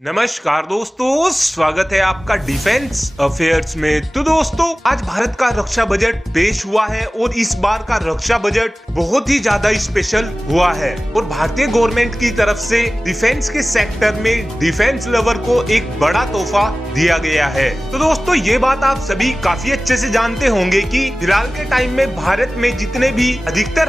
नमस्कार दोस्तों, स्वागत है आपका डिफेंस अफेयर्स में। तो दोस्तों, आज भारत का रक्षा बजट पेश हुआ है और इस बार का रक्षा बजट बहुत ही ज़्यादा स्पेशल हुआ है। और भारतीय गवर्नमेंट की तरफ़ से डिफेंस के सेक्टर में डिफेंस लवर को एक बड़ा तोहफा दिया गया है। तो दोस्तों, ये बात आप सभी काफ़ी अच्छे से जानते होंगे कि फ़िलहाल के टाइम में भारत में जितने भी अधिकतर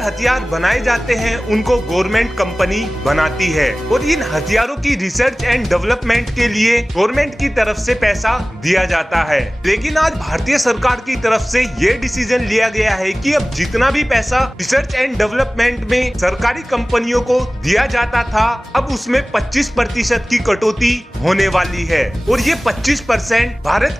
हथियार बनाए जाते हैं, उनको गवर्नमेंट कंपनी बनाती है। और इन हथियारों की रिसर्च एंड डेवलप डेवलपमेंट के लिए गवर्नमेंट की तरफ़ से पैसा दिया जाता है। लेकिन आज भारतीय सरकार की तरफ़ से ये डिसीज़न लिया गया है कि अब जितना भी पैसा रिसर्च एंड डेवलपमेंट में सरकारी कंपनियों को दिया जाता था, अब उसमें 25 प्रतिशत की कटौती होने वाली है। और ये 25 परसेंट भारत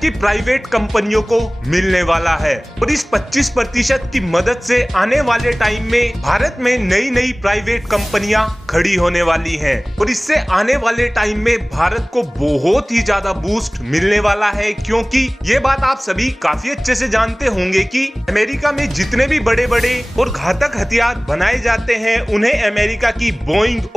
की प्राइवेट कंपनियों को मिलने वाला है। और इस 25 प्रतिशत की मदद से आने वाले टाइम में भारत में नई नई प्राइवेट कंपनियाँ खड़ी होने वाली हैं। और इससे आने वाले टाइम में भारत को बहुत ही ज़्यादा बूस्ट मिलने वाला है, क्योंकि ये बात आप सभी काफ़ी अच्छे से जानते होंगे कि अमेरिका में जितने भी बड़े बड़े और घातक हथियार बनाए जाते हैं, उन्हें अमेरिका की बोइंग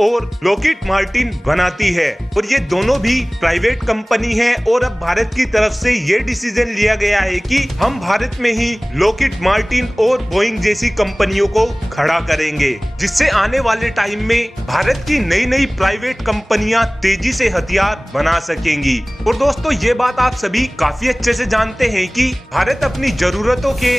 और लोकिट मार्टिन बनाती है। और ये दोनों भी प्राइवेट कंपनी है, और अब भारत की तरफ़ से ये डिसीज़न लिया गया है कि हम भारत में ही लोकिट मार्टिन और बोइंग जैसी कंपनियों को खड़ा करेंगे, जिससे आने वाले टाइम में भारत की नई नई प्राइवेट कंपनियाँ तेज़ी से हथियार बना सकेंगी। और दोस्तों, ये बात आप सभी काफ़ी अच्छे से जानते हैं कि भारत अपनी जरूरतों के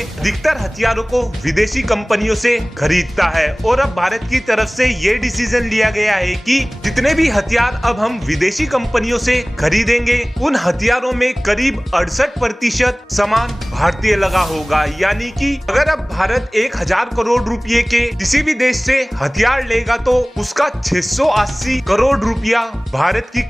अधिकतर हथियारों को विदेशी कंपनियों से खरीदता है। और अब भारत की तरफ़ से ये डिसीज़न लिया गया है कि जितने भी हथियार अब हम विदेशी कंपनियों से खरीदेंगे, उन हथियारों में करीब अड़सठ प्रतिशत सामान भारतीय लगा होगा। यानी कि अगर अब भारत एक हज़ार करोड़ रुपए के किसी भी देश से हथियार लेगा तो उस उसका 680 करोड़ रुपया भारत की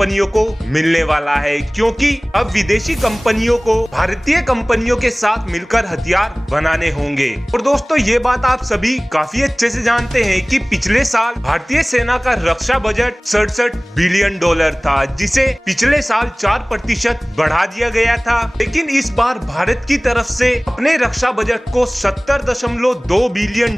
कंपनियों को मिलने वाला है, क्योंकि अब विदेशी कंपनियों को भारतीय कंपनियों के साथ मिलकर हथियार बनाने होंगे। और दोस्तों, ये बात आप सभी काफ़ी अच्छे से जानते हैं कि पिछले साल भारतीय सेना का रक्षा बजट सड़सठ बिलियन डॉलर था, जिसे पिछले साल चार प्रतिशत बढ़ा दिया गया था। लेकिन इस बार भारत की तरफ़ से अपने रक्षा बजट को सत्तर दशमलव दो बिलियन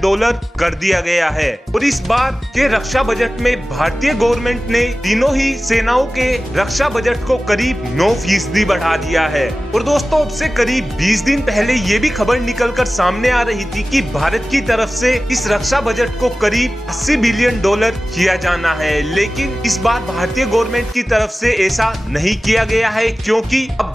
डॉलर कर दिया गया है। और इस बार के रक्षा बजट में भारतीय गवर्नमेंट ने तीनों ही सेनाओं के रक्षा बजट को करीब 9 फ़ीसदी बढ़ा दिया है। और दोस्तों, अब से करीब 20 दिन पहले ये भी खबर निकलकर सामने आ रही थी कि भारत की तरफ़ से इस रक्षा बजट को करीब 80 बिलियन डॉलर किया जाना है। लेकिन इस बार भारतीय गवर्नमेंट की तरफ़ से ऐसा नहीं किया गया है, क्योंकि अब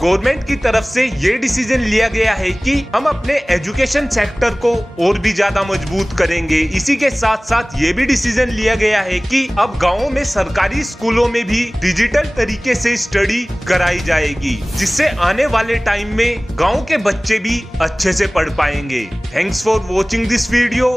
गवर्नमेंट की तरफ़ से ये डिसीज़न लिया गया है कि हम अपने एजुकेशन सेक्टर को और भी ज़्यादा मज़बूत करेंगे। इसी के साथ साथ ये भी डिसीज़न लिया गया है कि अब गाँव में सरकारी स्कूलों में भी डिजिटल तरीके से स्टडी कराई जाएगी, जिससे आने वाले टाइम में गाँव के बच्चे भी अच्छे से पढ़ पाएँगे। Thanks for watching this video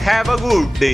have a good day